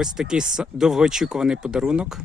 Ось такий довгоочікуваний подарунок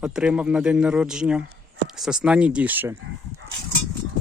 отримав на день народження. Сосна Нігіше.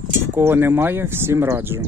В кого немає, всім раджу.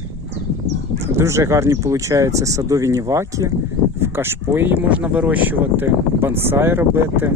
Дуже гарні получаються садові ніваки, в кашпо її можна вирощувати, бонсай робити.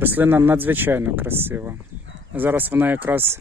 Рослина надзвичайно красива. Зараз вона якраз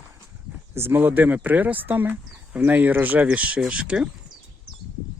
з молодими приростами, в неї рожеві шишки,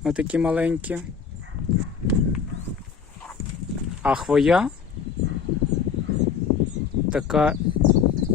отакі маленькі. А хвоя така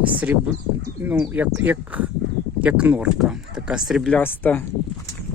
сріб... ну, як, як, як норка, така срібляста,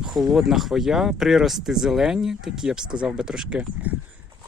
холодна хвоя, прирости зелені, такі, я б сказав би, трошки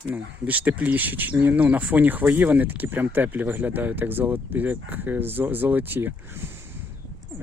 ну, більш тепліші. Чи ні. Ну, на фоні хвої вони такі прям теплі виглядають, як, золот... як е, золоті.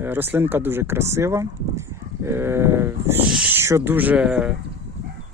Е, Рослинка дуже красива. Е, Що дуже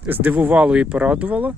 здивувало і порадувало.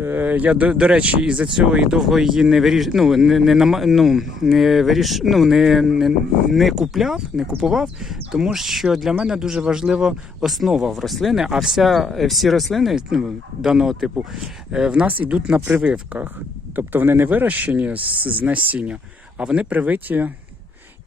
Е, Я, до, до речі, із-за цього і довго її не виріш... ну, не, не, ну, не, виріш... ну, не, не, не купляв, не купував, тому що для мене дуже важлива основа в рослини, а вся, е, всі рослини ну, даного типу е, в нас йдуть на прививках. Тобто вони не вирощені з, з насіння, а вони привиті.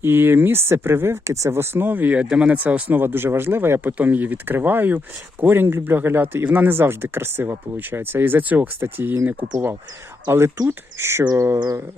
І місце прививки це в основі. Для мене ця основа дуже важлива. Я потім її відкриваю, корінь люблю галяти, і вона не завжди красива, виходить. І за цього, кстати, її не купував. Але тут, що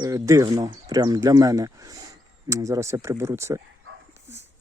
е, дивно, прям для мене, зараз я приберу це,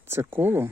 це коло.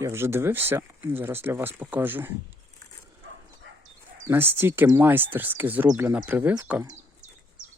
Я вже дивився, зараз для вас покажу. Настільки майстерськи зроблена прививка.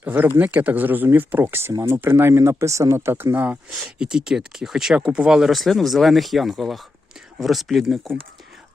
Виробник, я так зрозумів, Проксима. Ну, принаймні написано так на етикетці. Хоча купували рослину в зелених янголах в розпліднику.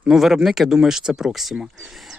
Ну, виробник, я думаю, що це Проксима.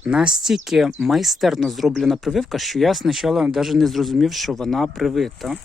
Настільки майстерно зроблена прививка, що я спочатку навіть не зрозумів, що вона привита.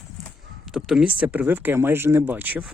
Тобто місця прививки я майже не бачив.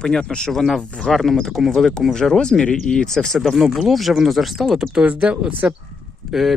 Понятно, що вона в гарному такому великому вже розмірі, і це все давно було, вже воно зростало. Тобто, ось де оце е,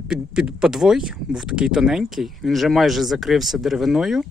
під, під подвой був такий тоненький, він вже майже закрився деревиною.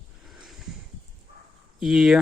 І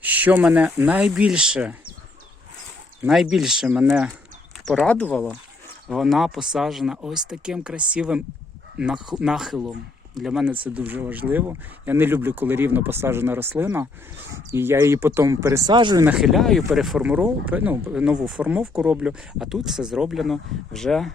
що мене найбільше, найбільше мене порадувало, вона посаджена ось таким красивим нахилом. Для мене це дуже важливо. Я не люблю, коли рівно посаджена рослина. І я її потім пересаджую, нахиляю, переформуров... ну, нову формовку роблю. А тут все зроблено вже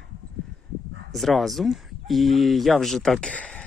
зразу. І я вже так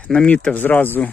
намітив зразу,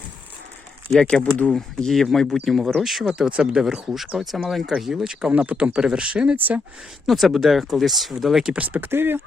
як я буду її в майбутньому вирощувати. Оце буде верхушка, оця маленька гілочка, вона потім перевершиниться. Ну, це буде колись в далекій перспективі.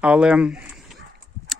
Але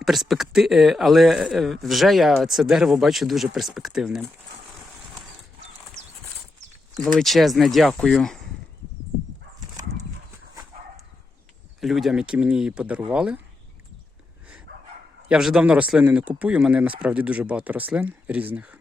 перспекти... е, але е, вже я це дерево бачу дуже перспективним. Величезне дякую людям, які мені її подарували. Я вже давно рослини не купую, у мене насправді дуже багато рослин різних.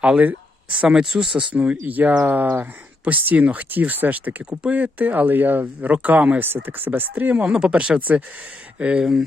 Але саме цю сосну я постійно хотів все ж таки купити, але я роками все таки себе стримав. Ну, по-перше, це. Е,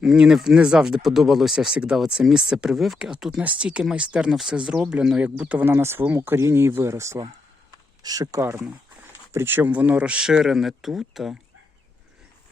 Мені не, не завжди подобалося завжди оце місце прививки, а тут настільки майстерно все зроблено, як будто вона на своєму корінні і виросла. Шикарно. Причому воно розширене тут,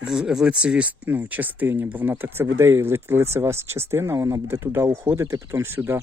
в, в лицевій ну, частині, бо вона так це буде і лицева частина, вона буде туди уходити, потім сюди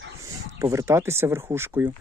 повертатися верхушкою.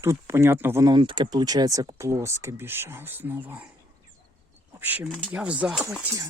Тут, понятно, воно, воно таке виходить, як плоске більше основа. В общем, я в захваті.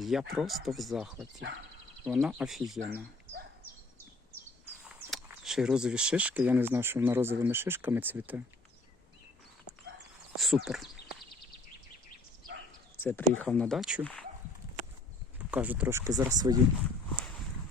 Я просто в захваті. Вона офігенна. Ще й розові шишки. Я не знав, що вона розовими шишками цвіте. Супер. Це я приїхав на дачу. Покажу трошки зараз свої,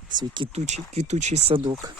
свій квітучий, квітучий садок.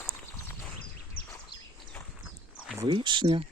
Вишня.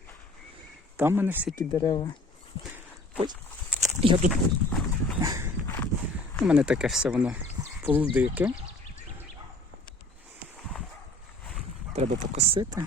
Там в мене всякі дерева. Ой, я тут у мене таке все воно полудике. Треба покосити.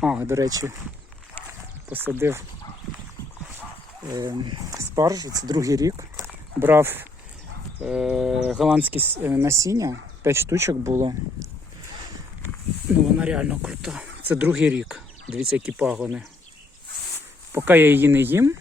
А, до речі, посадив е, спаржу, це другий рік. Брав е, голландське насіння, 5 штучок було. Ну, вона реально крута. Це другий рік. Дивіться, які пагони. Поки я її не їм,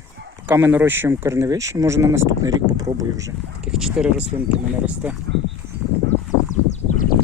поки ми нарощуємо корневище, може на наступний рік попробую вже. Таких чотири рослинки мене росте.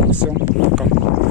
Все, пока.